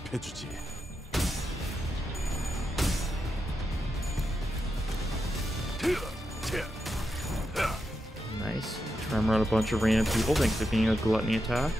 Nice. Tremor out a bunch of random people thanks to being a gluttony attack.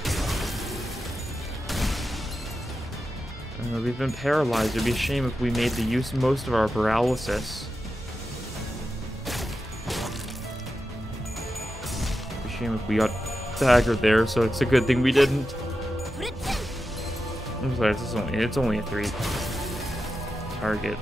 Uh, we've been paralyzed. It'd be a shame if we made the use most of our paralysis. It'd be a shame if we got staggered there, so it's a good thing we didn't. 브레칭! I'm sorry, it's only it's only a three target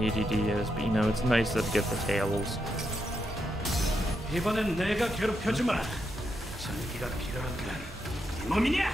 ADD is, but you know it's nice to get the tails. 이번엔 내가 괴롭혀주마. 장기가 필요한 건 몸이냐?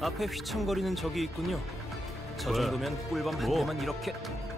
앞에 휘청거리는 적이 있군요. 저 왜? 정도면 꿀밤 한 뭐? 대만 이렇게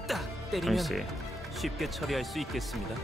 딱 I 때리면 see. 쉽게 처리할 수 있겠습니다.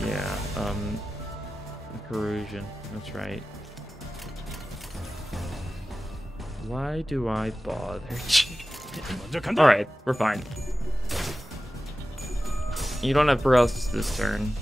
Yeah, um, corrosion. That's right. Why do I bother? 먼저 간다. All right, we're fine. You don't have paralysis this turn.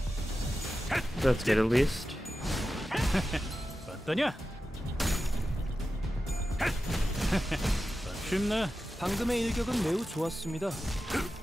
That's good at least. 어떠냐? 쉽네. 방금의 일격은 매우 좋았습니다.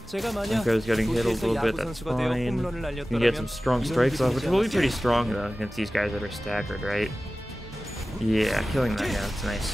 제가 만약 Funko's getting hit a 도시에서 little bit, 야구 that's 선수가 되어 fine. 홈런을 You can get some 날렸더라면 strong 이런 strikes off, which will be 기분이지 pretty 않았을까? strong though against these guys that are staggered, right? Yeah, killing that, yeah, that's nice.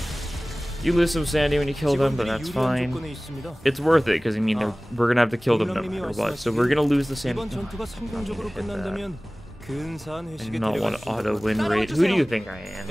You lose some sandy when you kill them, but 직원들이 that's 유리한 fine. 조건에 있습니다. It's worth it, because I mean, they're, we're gonna have to kill them no 동랑님이 matter what, so we're gonna lose the sandy. 이번 전투가 성공적으로 hit that. 끝난다면 근사한 I 회식에 do not want 데려가주신다고 auto win rate. Who do you think I am?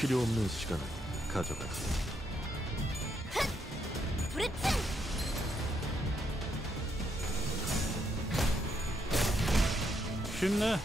필요 없는 시간을 쉽네.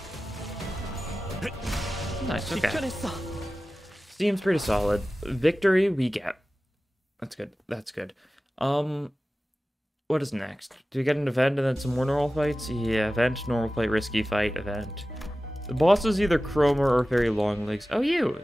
Nice, okay. Seems pretty solid. Victory we get. That's good. That's good. Um, what is next? Do we get an event and then some more normal fights? Yeah, event, normal fight, risky fight, event. The boss is either Kromer or Fairy Longlegs. Oh, you!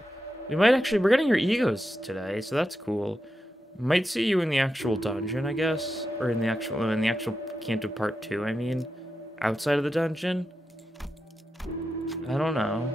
We might actually, we're getting your egos today, so that's cool. Might see you in the actual dungeon, I guess. Or in the actual, in the actual Canto Part 2, I mean. Outside of the dungeon? I don't know.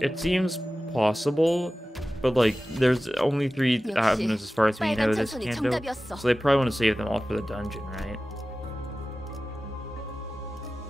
It seems possible, but like, there's only three avenues as far as we know this Canto. So they probably want to save them all for the dungeon, right?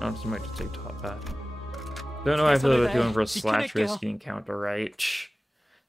I just might just take top path. Don't know why I feel like going for a slash risky encounter, right?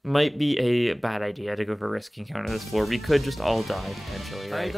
might be a bad idea to go for risk encounter this floor. We could just all die potentially, right?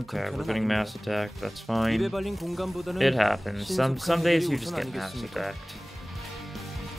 Okay, we're getting mass attacked. That's fine. It happens. Some some days you just get mass attacked.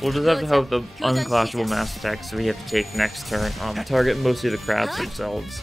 We'll just have to hope the unclashable mass attack. so we have to take next turn um, target mostly the crabs themselves.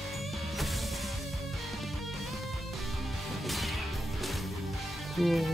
Cool.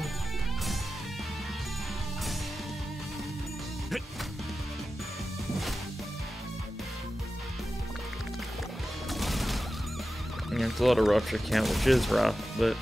Yeah, it's a lot of rupture count, which is rough, but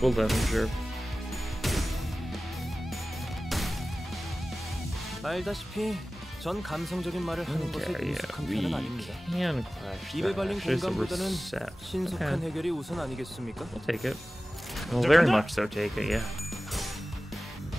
we'll live, I'm sure. 알다시피 전 감성적인 말을 하는 것에 Okay, yeah, 능숙한 we 편은 아닙니다. can clash 입에 발린 that. Just so we're 공감보다는 set. 신속한 Okay. 해결이 우선 아니겠습니까? We'll take it. We'll very much so take it, yeah.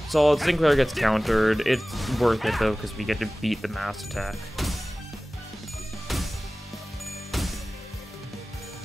Solid Sinclair gets countered. It's worth it though, because we get to beat the mass attack.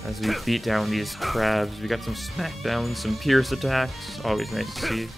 as we beat down these crabs. We got some smackdowns, some pierce attacks. Always nice to see.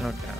Okay.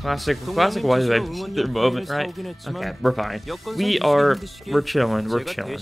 Classic, classic wise their moment, right? Okay, we're fine. We are, we're chilling, we're chilling.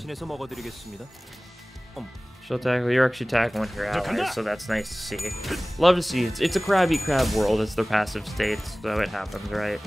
Still tackle. You're actually tackling your allies, so that's nice to see. Love to see. It's it's a crabby crab world. It's their passive state, so it happens, right?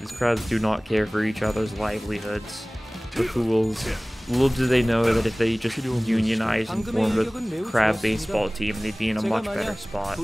These crabs do not care for each other's livelihoods. The fools. Little do they know that if they just unionized and formed a crab baseball team, they'd be in a much better spot.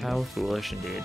How foolish indeed.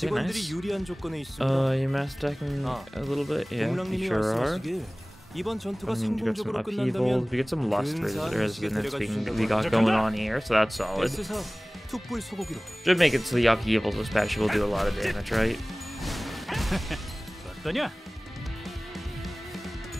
직원들이 nice. 유리한 조건에 있습니다. Uh, you mass attacking Ah. a little bit? Yeah, you 동랑님이 sure are. 말씀하시길 이번 전투가 I mean, we got some 성공적으로 upheavals, 끝난다면 we get some lust 근사한 res- 회식에 resonance being, 데려가 we got 주신다고 going on here, so that's solid. S사 툭불 소고기로 Should make it so the upheavals especially will do a lot of damage, right? 어떠냐?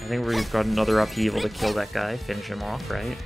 I think we've got another upheaval to kill that guy, finish him off, right?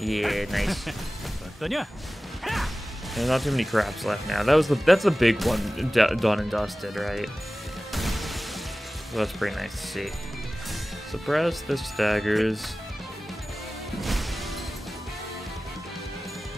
Yeah, nice. There's not too many crabs left now. That was the that's the big one Dawn and Dusted, right? So that's pretty nice to see. Suppress the staggers.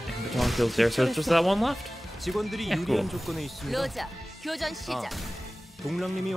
And Baton kills there, so it's just that one left. Yeah, cool.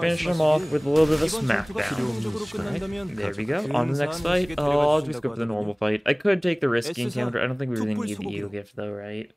Finish him off with a little bit of a smackdown. Right. There we go. On the next fight, oh, I'll just go for the normal fight. I could take the risky encounter. I don't think we really need the Yugi gift though, right?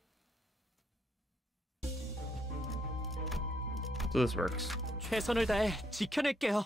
So this works. 최선을 다해 지켜낼게요.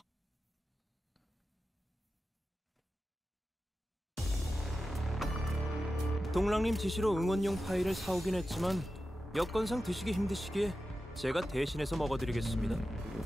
동랑님 지시로 응원용 파이를 사오긴 했지만 여건상 드시기 힘드시기에 제가 대신해서 먹어드리겠습니다.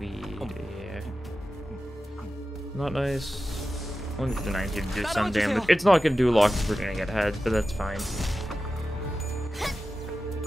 We yeah. Not nice. Only the 19 to do some damage. It's not gonna do a lot because we're gonna get heads, but that's fine.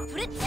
브레튼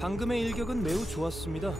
방금의 일격은 매우 좋았습니다.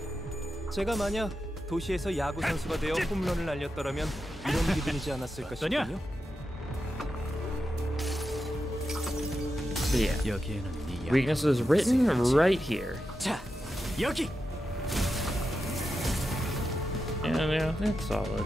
제가 만약 도시에서 야구 선수가 되어 홈런을 날렸더라면 이런 기분이지 않았을까 어떠냐? 싶군요. But yeah. 여기에는 네 Weakness is written right here. 자, 여기. Yeah, yeah, it's solid.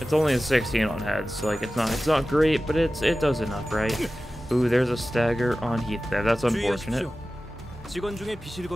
It's only a 16 on heads, so like it's not it's not great, but it's it does enough, right? Ooh, there's a stagger on Heath there. That's unfortunate.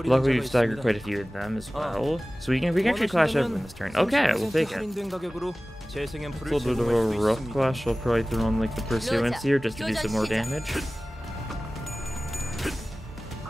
Luckily, we've staggered quite a few of them as well. So we can we can actually clash everyone this turn. Okay, we'll take it. It's a little bit of a rough clash. I'll probably throw on like the pursuance here just to do some more damage.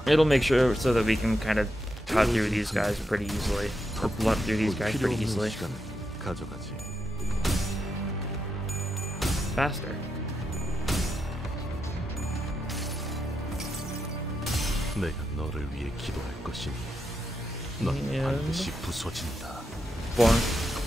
It'll make sure so that we can kind of cut through these guys pretty easily, or blunt through these guys pretty easily. Faster. 너를 위해 기도할 것이니 넌 yeah. 반드시 부서진다. Bonk.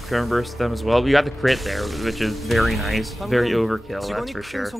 Current burst them as well. We got the crit there, which is very nice. Very overkill, that's for sure.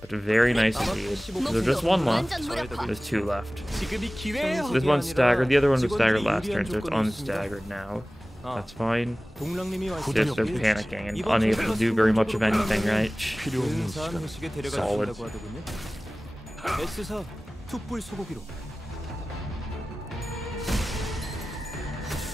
But very nice indeed. So there's just one left. There's two left. This one's staggered. The other one was staggered last turn, so it's unstaggered now. That's fine. Just they're panicking and unable to do very much of anything, right? Solid.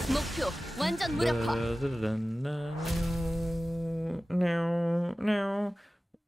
목표 완전 무력화 No, no.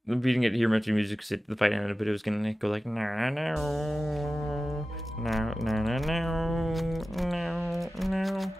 I'm beating it here, mentioning music, so the fight ended, but it was gonna go like no, no, no, no, no, no, no, no, no,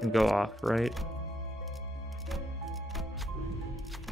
and go off, right?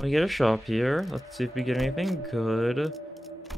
We get a shop here. Let's see if we get anything good.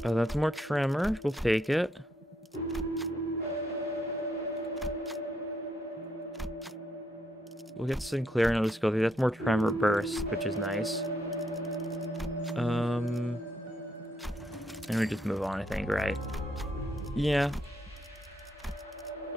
Uh, that's more tremor. We'll take it. We'll get Sinclair and I'll just go through. That's more tremor burst, which is nice. Um, and we just move on, I think, right? Yeah.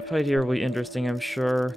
Fight here will be interesting, I'm sure.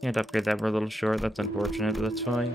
Can't upgrade that, we're a little short. That's unfortunate, but that's fine.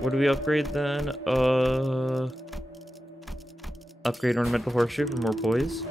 What do we upgrade then? Uh, upgrade ornamental horseshoe for more poise.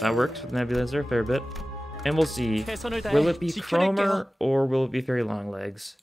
That works with Nebulizer a fair bit. And we'll see. Will it be Kromer or will it be Very Long Legs?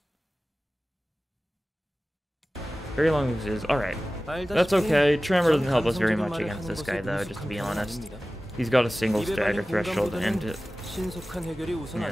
Very Long Legs is... Alright. That's okay. Tremor doesn't help us very much against this guy, though, just to be honest. He's got a single stagger threshold and... Uh, it, yeah.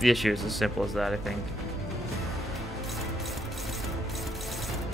The issue is as simple as that, I think.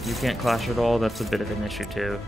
You can't clash at all, that's a bit of an issue, too.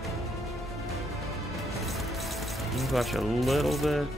You can clash a little bit.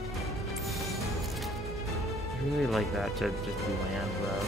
I really like that to just land though.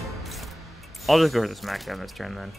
I'll just go for the smackdown this turn then.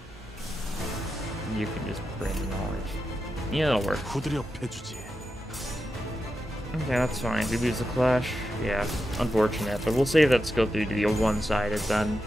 You can just bring the knowledge. Yeah, that'll work. 후드려 패주지. Okay, that's fine. We lose the clash. Yeah, unfortunate, but we'll save that skill through to be a one-sided then.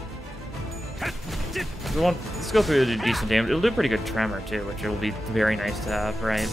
We want let's go through to do decent damage. It'll do pretty good tremor too, which will be very nice to have, right?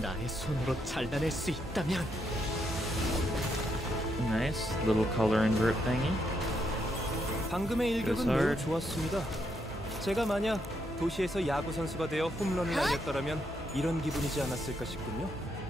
나의 손으로 잘라낼 수 있다면 Nice little color invert thingy. 방금의 일격은 그래서- 매우 좋았습니다. 제가 만약 도시에서 야구 선수가 되어 홈런을 날렸더라면 이런 기분이지 않았을까 싶군요.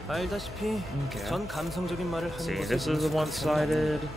알다시피 Okay. 전 감성적인 말을 Let's 하는 see, 것에 this is a one-sided.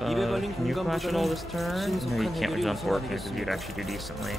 Uh, 입에 발린 can you clash it all 공간보다는 this turn? No, you 신속한 can't, which 해결이 is unfortunate because 우선이겠습니다. you'd actually do decently.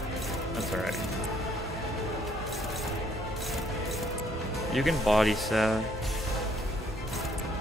That's alright. You can body set.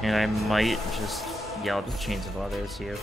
And I might just yell at chains of others you.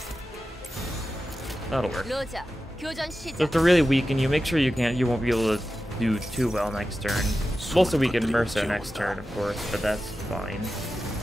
That'll work. 로저 교전 So 시작 to really weaken you, make sure you can't you won't be able to do too well next turn. We'll also weaken Mercer next turn, of course, but that's fine.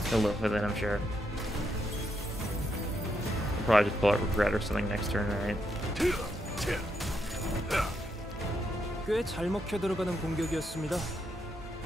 He'll live with it, I'm sure. We'll probably just pull out regret or something next turn, right? 꽤 잘 먹혀 들어가는 공격이었습니다.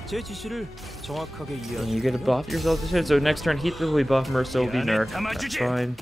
제 지시를 정확하게 And you get to 이해하셨군요. buff yourself this turn, so next turn Heath will be buff, Mercer will be nerfed. That's fine.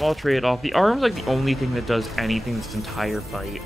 I'll trade off. The arm's like the only thing that does anything this entire fight.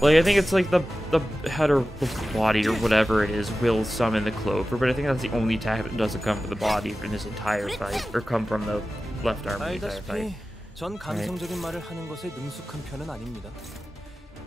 Like, I think it's like the the head or the body or whatever it is will summon the Clover, but I think that's the only attack that doesn't come from the body in this entire fight, or come from the left arm in the entire fight. 알다시피 전 감성적인 말을 하는 것에 능숙한 편은 아닙니다.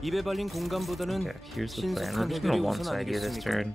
입에 발린 공감보다는 Okay, here's the plan. We're 신속한 just 해결이 gonna 우선 one-side you this 아니겠습니까? turn.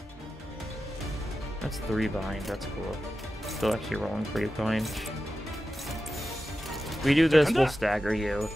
That's three bind, that's cool. Still actually rolling pretty fine. We do this, we'll stagger you.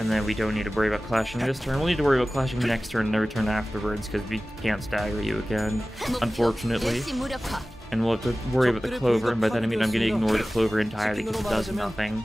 And then we don't need to worry about clashing this turn. We'll need to worry about clashing next turn and every turn afterwards because we can't stagger you again, 목표 unfortunately. 일시 무력화. And we'll have to worry about the clover, and by that I mean I'm gonna ignore the clover entirely because it does nothing.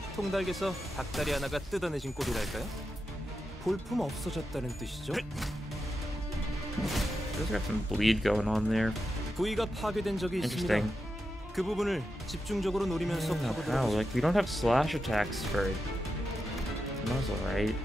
볼품 없어졌다는 뜻이죠. There's got some bleed going on there. 부위가 파괴된 적이 있습니다. 그 부분을 집중적으로 노리면서 Wow, 파고들어 like we don't have slash attacks for muzzle, right?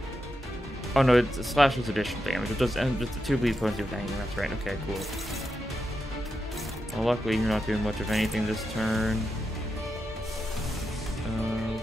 Oh no, it's slash is additional damage. It does and just the two bleed points of banging. That's right. Okay, cool. Well, luckily you're not doing much of anything this turn. Uh,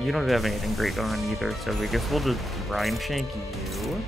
You don't have anything great going on either, so I guess we'll just Rime Shank you.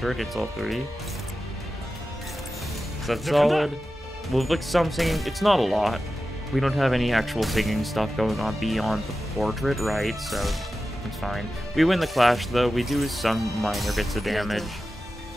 Sure hits all three. That's solid. We'll look some singing. It's not a lot. We don't have any actual singing stuff going on beyond the portrait, right? So it's fine. We win the clash, though. We do some minor bits of damage.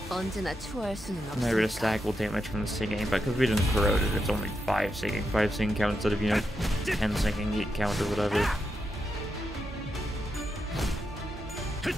My I stack will damage from the singing, but because we didn't corrode it, it's only 5 singing. 5 singing count instead of, you know, 10 singing, 8 count or whatever.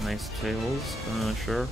Nice tails, uh, sure.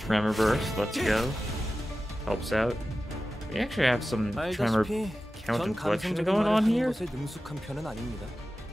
Tremor Burst, let's go. Helps out. We actually have some Tremor Counter Collection going on here.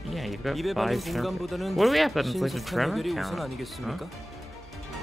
Yeah, you've got five Tremor... What do we have that inflicts Tremor Count? Huh?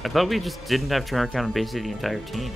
I thought we just didn't have Tremor Count on basically the entire team.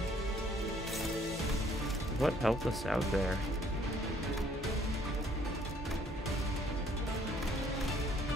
What helped us out there?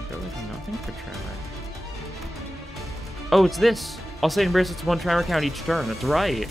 There was nothing for Tremor. Oh, it's this. I'll say embrace it's one tremor count each turn. That's right.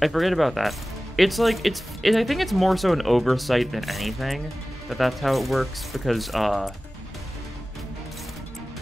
I forget about that. It's like it's. It, I think it's more so an oversight than anything that that's how it works because uh.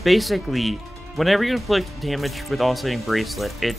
Basically, whenever you inflict damage with oscillating bracelet, it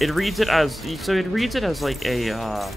it reads it as so it reads it as like a uh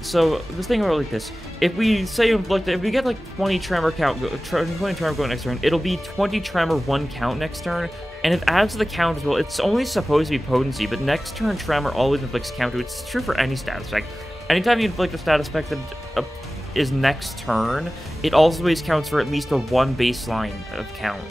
so this thing about like this if we say inflict if we get like 20 tremor count go- tre- 20 tremor going next turn it'll be 20 tremor one count next turn. And it adds to the count as well it's only supposed to be potency but next turn tremor always inflicts count it's true for any status effect anytime you inflict a status effect that uh, is next turn it always counts for at least a one baseline of count.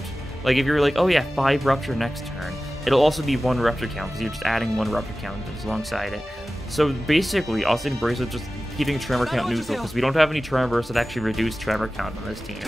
Like if you're like oh yeah five rupture next turn it'll also be one rupture count because you're just adding one rupture count alongside it. So basically Austin Bracelet just keeping tremor count neutral because we don't have any tremors that actually reduce tremor count on this team.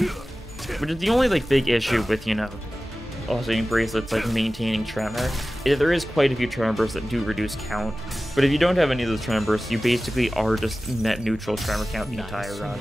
Which is the only like big issue with, you know, also in bracelets like maintaining tremor. There is quite a few tremors that do reduce count, but if you don't have any of those tremors, you basically are just net neutral tremor count the entire run.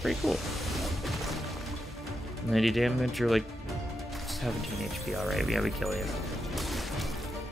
Pretty cool. 90 damage, you're like 17 HP, alright, yeah, we kill him.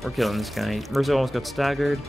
We're killing this guy. Mercer almost got staggered.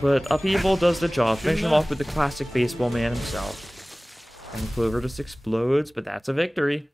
But Upheaval does the job. Finish him off with the classic baseball man himself. And Clover just explodes, but that's a victory.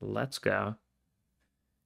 Let's go.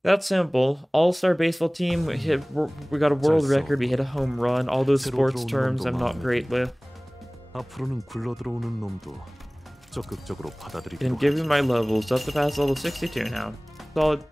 That's simple. All-star baseball team, we, hit, we got a world record, we hit a home run. All those sports terms I'm not great with. And given my levels, up to pass level 62 now. So I'll,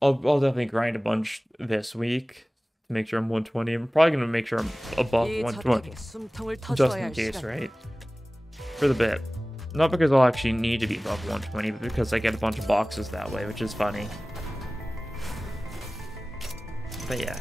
I'll, I'll definitely grind a bunch this week make sure I'm 120. I'm probably going to make sure I'm above 120. Just in case, right? For the bit. Not because I'll actually need to be above 120, but because I get a bunch of boxes that way, which is funny. But yeah.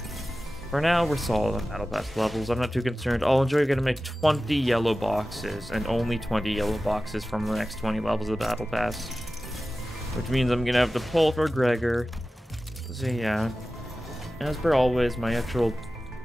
For now, we're solid on Battle Pass levels. I'm not too concerned. I'll enjoy getting my 20 yellow boxes, and only 20 yellow boxes from the next 20 levels of the Battle Pass. Which means I'm gonna have to pull for Gregor. So yeah. As per always, my actual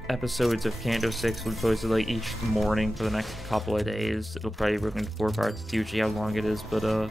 episodes of Canto 6 will be posted like each morning for the next couple of days. It'll probably be broken into four parts. It's usually how long it is, but uh...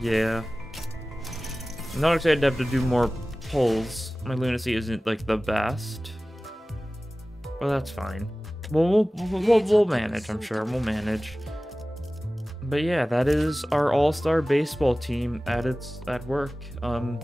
Yeah. I'm not excited to have to do more pulls. My lunacy isn't like the best. Well, that's fine. We'll, we'll, we'll, we'll, we'll manage, I'm sure. We'll manage. but yeah, that is our all-star baseball team at its at work. Um,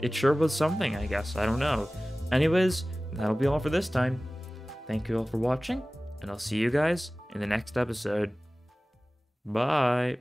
it sure was something, I guess. I don't know. Anyways, that'll be all for this time. Thank you all for watching, and I'll see you guys in the next episode. Bye.